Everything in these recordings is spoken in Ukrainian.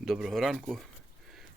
Доброго ранку.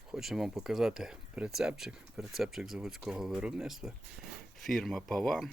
Хочу вам показати прицепчик. Прицепчик заводського виробництва. Фірма Пава.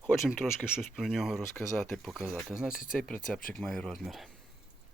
Хочемо трошки щось про нього розказати, показати. Значить, цей прицепчик має розмір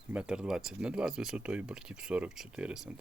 1,20 на 2 з висотою бортів 44 см.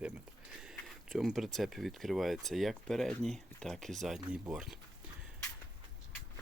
В цьому прицепі відкривається як передній, так і задній борт.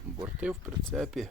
Борти в прицепі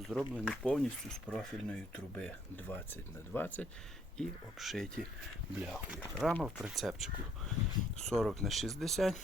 зроблені повністю з профільної труби 20 на 20 і обшиті бляхою. Рама в прицепчику 40 на 60,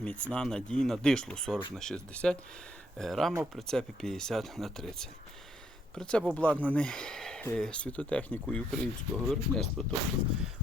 міцна, надійна, дишло 40 на 60, е, рама в прицепі 50 на 30. Прицеп обладнаний е, світотехнікою українського виробництва, тобто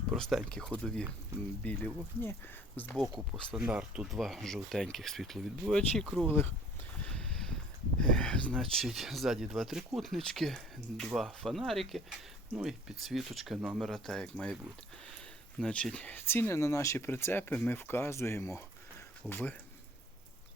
простенькі ходові білі вогні. Збоку по стандарту два жовтеньких світловідбивачі круглих. Е, Значить, ззаді два трикутнички, два фонарики, ну і підсвіточка номера, так як має бути. Значить, ціни на наші прицепи ми вказуємо в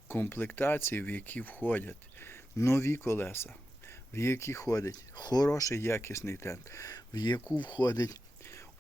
комплектації, в які входять нові колеса, в які входить хороший якісний тент, в яку входить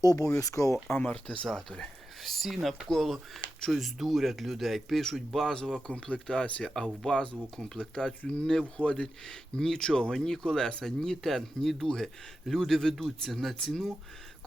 обов'язково амортизатори. Всі навколо щось дурять людей, пишуть базова комплектація, а в базову комплектацію не входить нічого, ні колеса, ні тент, ні дуги. Люди ведуться на ціну.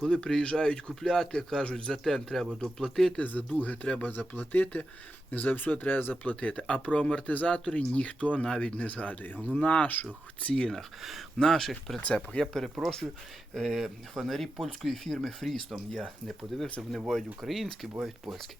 Коли приїжджають купляти, кажуть, за тент треба доплатити, за дуги треба заплатити, за все треба заплатити. А про амортизатори ніхто навіть не згадує. В наших цінах, в наших прицепах. Я перепрошую, е, фонарі польської фірми Фрістом. Я не подивився, вони бувають українські, бувають польські.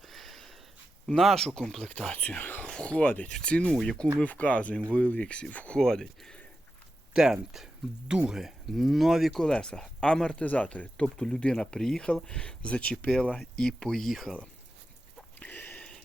В нашу комплектацію входить в ціну, яку ми вказуємо в OLX, входить тент, дуги, нові колеса, амортизатори. Тобто людина приїхала, зачепила і поїхала.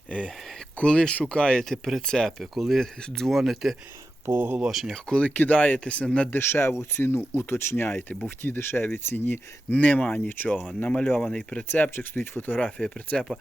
Е, Коли шукаєте прицепи, коли дзвоните по оголошеннях, коли кидаєтеся на дешеву ціну, уточняйте, бо в тій дешевій ціні нема нічого. Намальований прицепчик, стоїть фотографія прицепа.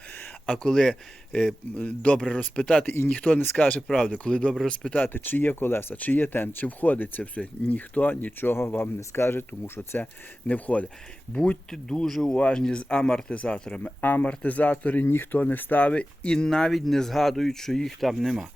А коли е, добре розпитати, і ніхто не скаже правди, коли добре розпитати, чи є колеса, чи є тент, чи входить це все, ніхто нічого вам не скаже, тому що це не входить. Будьте дуже уважні з амортизаторами. Амортизатори ніхто не ставить і навіть не згадують, що їх там нема.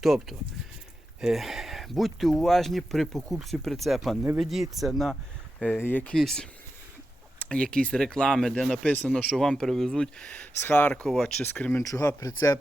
Тобто, будьте уважні при покупці прицепа. Не ведіться на е, якісь якісь реклами, де написано, що вам привезуть з Харкова чи з Кременчуга прицеп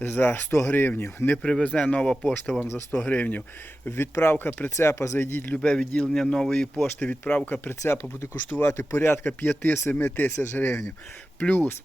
за 100 гривнів. Не привезе нова пошта вам за 100 гривнів. Відправка прицепа, зайдіть в любе відділення нової пошти, відправка прицепа буде коштувати порядка 5-7 тисяч гривень. Плюс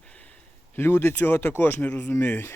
люди цього також не розуміють.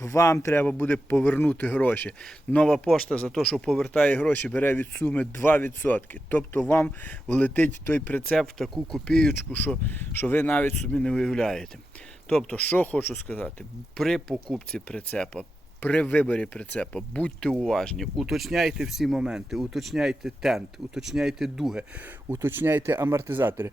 Вам треба буде повернути гроші. Нова пошта за те, що повертає гроші, бере від суми 2%. Тобто вам влетить той прицеп в таку копійку, що, що ви навіть собі не виявляєте. Тобто, що хочу сказати, при покупці прицепа, при виборі прицепа, будьте уважні, уточняйте всі моменти, уточняйте тент, уточняйте дуги, уточняйте амортизатори,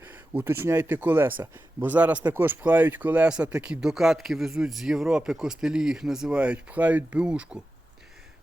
уточняйте колеса. Бо зараз також пхають колеса, такі докатки везуть з Європи, костелі їх називають, пхають беушку.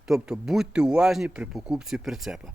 Тобто будьте уважні при покупці прицепа.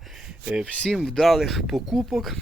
Е, Всім вдалих покупок.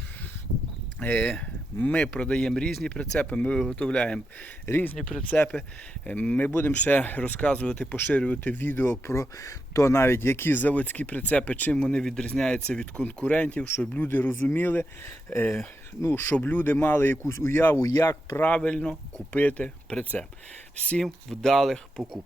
Ми продаємо різні прицепи, ми виготовляємо різні прицепи. Е, Ми будемо ще розказувати, поширювати відео про то навіть які заводські прицепи, чим вони відрізняються від конкурентів, щоб люди розуміли, е, ну, щоб люди мали якусь уяву, як правильно купити прицеп. Всім вдалих покупок.